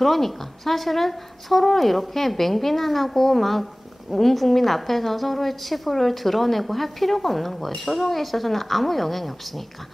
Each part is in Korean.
그러니까 사실은 서로 이렇게 맹비난하고 막 온 국민 앞에서 서로의 치부를 드러내고 할 필요가 없는 거예요. 소송에 있어서는 아무 영향이 없으니까.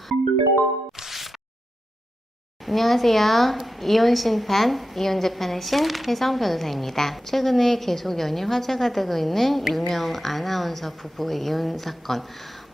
안녕하세요. 이혼 심판, 이혼 재판의 신 혜성 변호사입니다. 최근에 계속 연일 화제가 되고 있는 유명 아나운서 부부의 이혼 사건.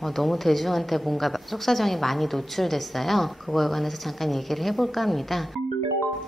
어, 너무 대중한테 뭔가 속사정이 많이 노출됐어요. 그거에 관해서 잠깐 얘기를 해볼까 합니다.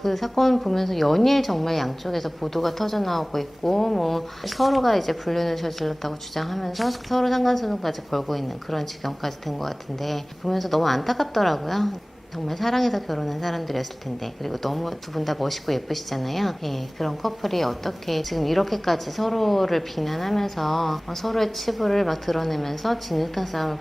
그 사건 보면서 연일 정말 양쪽에서 보도가 터져 나오고 있고 뭐 서로가 이제 불륜을 저질렀다고 주장하면서 서로 상간소송까지 걸고 있는 그런 지경까지 된 것 같은데 보면서 너무 안타깝더라고요. 정말 사랑해서 결혼한 사람들이었을 텐데 그리고 너무 두 분 다 멋있고 예쁘시잖아요. 예, 그런 커플이 어떻게 지금 이렇게까지 서로를 비난하면서 어, 서로의 치부를 막 드러내면서 진흙탕 싸움을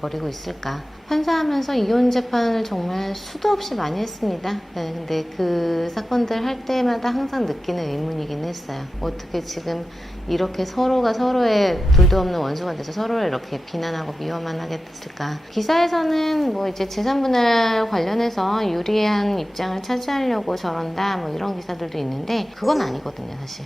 벌이고 있을까? 판사하면서 이혼 재판을 정말 수도 없이 많이 했습니다. 네, 근데 그 사건들 할 때마다 항상 느끼는 의문이긴 했어요. 어떻게 지금 이렇게 서로가 서로의 둘도 없는 원수가 돼서 서로를 이렇게 비난하고 미워만 하게 됐을까? 기사에서는 뭐 이제 재산분할 관련해서 유리한 입장을 차지하려고 저런다 뭐 이런 기사들도 있는데 그건 아니거든요, 사실.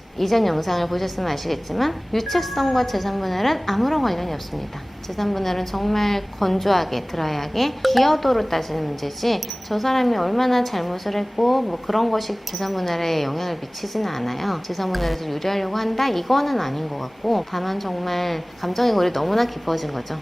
이전 영상을 보셨으면 아시겠지만 유책성과 재산분할은 아무런 관련이 없습니다. 재산분할은 정말 건조하게 드라이하게 기여도로 따지는 문제지 저 사람이 얼마나 잘못을 했고 뭐 그런 것이 재산분할에 영향을 미치지는 않아요. 재산분할에서 유리하려고 한다? 이거는 아닌 것 같고 다만 정말 감정의 골이 너무나 깊어진 거죠.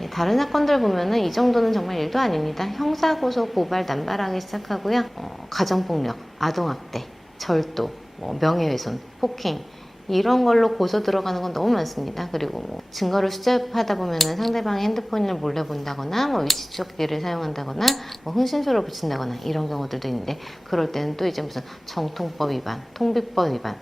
예, 다른 사건들 보면은 이 정도는 정말 일도 아닙니다. 형사고소 고발 남발하기 시작하고요. 어, 가정폭력 아동학대 절도 뭐 명예훼손 폭행 이런 걸로 고소 들어가는 건 너무 많습니다. 그리고 뭐 증거를 수집하다 보면은 상대방의 핸드폰을 몰래 본다거나 뭐 위치 추적기를 사용한다거나 뭐 흥신소를 붙인다거나 이런 경우들도 있는데 그럴 때는 또 이제 무슨 정통법 위반, 통비법 위반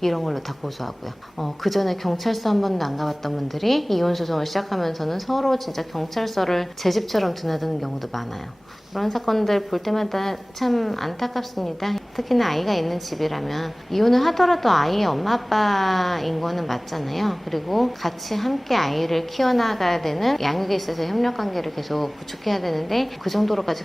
이런 걸로 다 고소하고요. 어, 그 전에 경찰서 한 번도 안 가봤던 분들이 이혼 소송을 시작하면서는 서로 진짜 경찰서를 제 집처럼 드나드는 경우도 많아요. 그런 사건들 볼 때마다 참 안타깝습니다. 특히나 아이가 있는 집이라면 이혼을 하더라도 아이의 엄마 아빠인 거는 맞잖아요. 그리고 같이 함께 아이를 키워나가야 되는 양육에 있어서 협력 관계를 계속 구축해야 되는데 그 정도로까지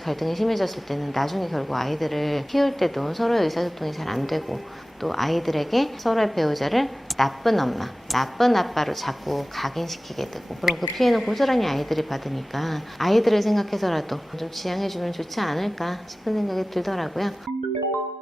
갈등이 심해졌을 때는 나중에 결국 아이들을 키울 때도 서로의 의사소통이 잘 안 되고 또 아이들에게 서로의 배우자를 나쁜 엄마, 나쁜 아빠로 자꾸 각인시키게 되고 그럼 그 피해는 고스란히 아이들이 받으니까 아이들을 생각해서라도 좀 지양해주면 좋지 않을까 싶은 생각이 들더라고요.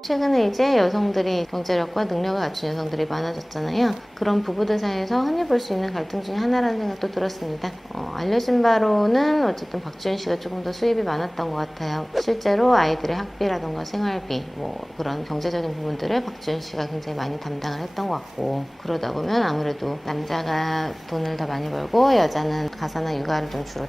최근에 이제 여성들이 경제력과 능력을 갖춘 여성들이 많아졌잖아요. 그런 부부들 사이에서 흔히 볼 수 있는 갈등 중에 하나라는 생각도 들었습니다. 어, 알려진 바로는 어쨌든 박지윤 씨가 조금 더 수입이 많았던 것 같아요. 실제로 아이들의 학비라던가 생활비, 뭐 그런 경제적인 부분들을 박지윤 씨가 굉장히 많이 담당을 했던 것 같고 그러다 보면 아무래도 남자가 돈을 더 많이 벌고 여자는 가사나 육아를 좀 주로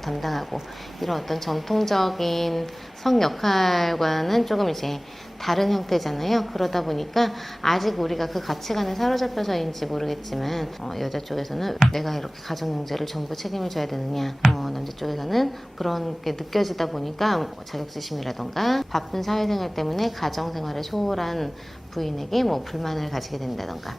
담당하고 이런 어떤 전통적인 성 역할과는 조금 이제 다른 형태잖아요. 그러다 보니까 아직 우리가 그 가치관에 사로잡혀서인지 모르겠지만 어, 여자 쪽에서는 내가 이렇게 가정 경제를 전부 책임을 져야 되느냐, 어, 남자 쪽에서는 그런 게 느껴지다 보니까 뭐 자격지심이라던가 바쁜 사회생활 때문에 가정 생활을 소홀한 부인에게 뭐 불만을 가지게 된다던가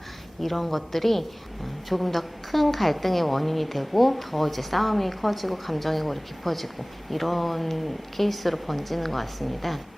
이런 것들이 어, 조금 더 큰 갈등의 원인이 되고 더 이제 싸움이 커지고 감정의 골이 깊어지고 이런 케이스로 번지는 것 같습니다.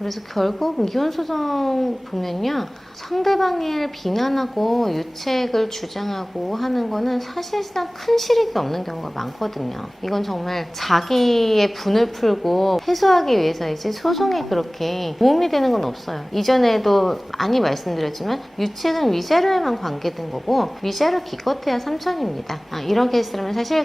음, 그래서 결국 이혼 소송 보면요 상대방을 비난하고 유책을 주장하고 하는 거는 사실상 큰 실익이 없는 경우가 많거든요. 이건 정말 자기의 분을 풀고 해소하기 위해서이지 소송에 그렇게 도움이 되는 건 없어요. 이전에도 많이 말씀드렸지만 유책은 위자료에만 관계된 거고 위자료 기껏해야 3천입니다. 아, 이런 케이스라면 사실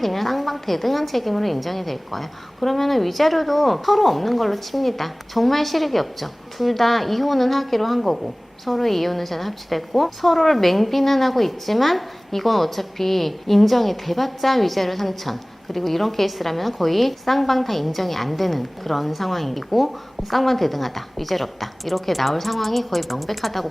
그냥 쌍방 대등한 책임으로 인정이 될 거예요. 그러면 위자료도 서로 없는 걸로 칩니다. 정말 실익이 없 죠. 둘 다 이혼은 하기로 한 거고 서로의 이혼 의사는 합치됐고 서로를 맹비난 하고 있지만 이건 어차피 인정이 돼봤자 위자료 3천. 그리고 이런 케이스라면 거의 쌍방 다 인정이 안 되는 그런 상황이고 쌍방 대등하다 위자료 없다. 이렇게 나올 상황이 거의 명백하다고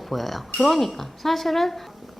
보여요. 그러니까 사실은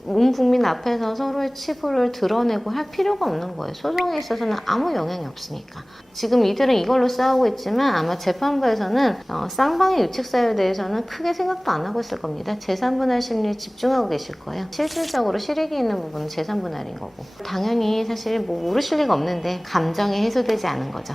온 국민 앞에서 서로의 치부를 드러내고 할 필요가 없는 거예요. 소송에 있어서는 아무 영향이 없으니까. 지금 이들은 이걸로 싸우고 있지만 아마 재판부에서는 어, 쌍방의 유책 사유에 대해서는 크게 생각도 안 하고 있을 겁니다. 재산분할 심리에 집중하고 계실 거예요. 실질적으로 실익이 있는 부분은 재산분할인 거고. 당연히 사실 뭐 모르실 리가 없는데 감정이 해소되지 않은 거죠.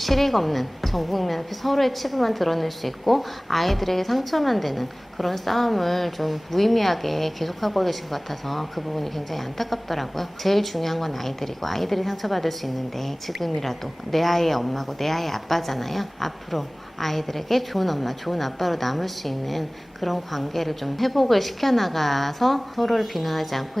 실익 없는 전 국민 앞에 서로의 치부만 드러낼 수 있고 아이들에게 상처만 되는 그런 싸움을 좀 무의미하게 계속하고 계신 것 같아서 그 부분이 굉장히 안타깝더라고요. 제일 중요한 건 아이들이고 아이들이 상처받을 수 있는데 지금이라도 내 아이의 엄마고 내 아이의 아빠잖아요. 앞으로 아이들에게 좋은 엄마, 좋은 아빠로 남을 수 있는 그런 관계를 좀 회복을 시켜나가서 서로를 비난하지 않고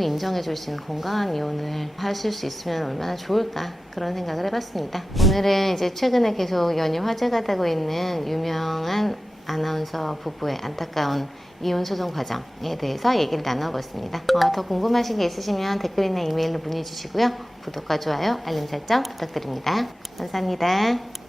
인정해 줄 수 있는 건강한 이혼을 하실 수 있으면 얼마나 좋을까 그런 생각을 해봤습니다. 오늘은 이제 최근에 계속 연일 화제가 되고 있는 유명한 아나운서 부부의 안타까운 이혼 소송 과정에 대해서 얘기를 나눠봤습니다. 어, 더 궁금하신 게 있으시면 댓글이나 이메일로 문의 주시고요. 구독과 좋아요, 알림 설정 부탁드립니다. 감사합니다.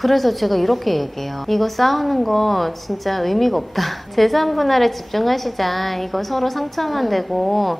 그래서 제가 이렇게 얘기해요. 이거 싸우는 거 진짜 의미가 없다. 재산 분할에 집중하시자. 이거 서로 상처만 되고.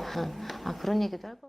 아, 그런 얘기도 할 거.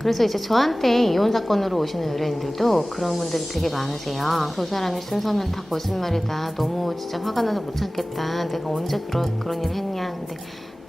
그래서 이제 저한테 이혼 사건으로 오시는 의뢰인들도 그런 분들이 되게 많으세요. 저 사람이 순서면 다 거짓말이다. 너무 진짜 화가 나서 못 참겠다. 내가 언제 그런 그런 일을 했냐. 근데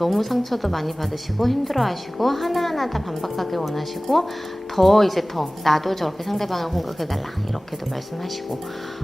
너무 상처도 많이 받으시고 힘들어하시고 하나하나 다 반박하길 원하시고 더 이제 더 나도 저렇게 상대방을 공격해달라 이렇게도 말씀하시고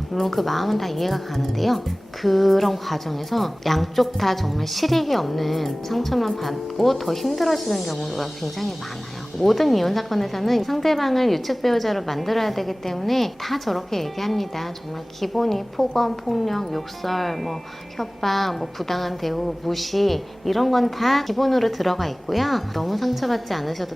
물론 그 마음은 다 이해가 가는데요. 그런 과정에서 양쪽 다 정말 실익이 없는 상처만 받고 더 힘들어지는 경우가 굉장히 많아요 모든 이혼 사건에서는 상대방을 유책 배우자로 만들어야 되기 때문에 다 저렇게 얘기합니다 정말 기본이 폭언, 폭력, 욕설, 뭐 협박, 뭐 부당한 대우, 무시 이런 건 다 기본으로 들어가 있고요. 너무 상처받지 않으셔도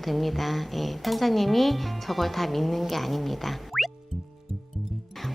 됩니다. 예, 판사님이 저걸 다 믿는 게 아닙니다.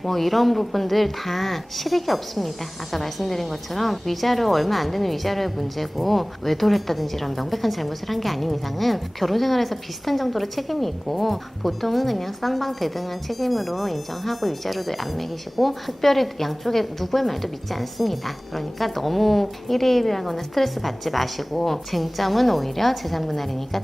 뭐 이런 부분들 다 실익이 없습니다. 아까 말씀드린 것처럼 위자료 얼마 안 되는 위자료의 문제고 외도했다든지 이런 명백한 잘못을 한 게 아닌 이상은 결혼 생활에서 비슷한 정도로 책임이 있고 보통은 그냥 쌍방 대등한 책임으로 인정하고 위자료도 안 매기시고 특별히 양쪽에 누구의 말도 믿지 않습니다. 그러니까 너무 일일이라거나 스트레스 받지 마시고 쟁점은 오히려 재산 분할이니까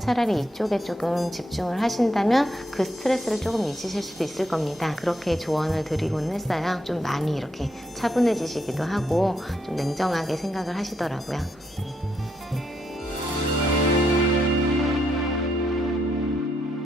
차라리 이쪽에 조금 집중을 하신다면 그 스트레스를 조금 잊으실 수도 있을 겁니다. 그렇게 조언을 드리고 는 했어요. 좀 많이 이렇게 차분해지시기도 하고 좀 냉정하게 생각을 하시더라고요.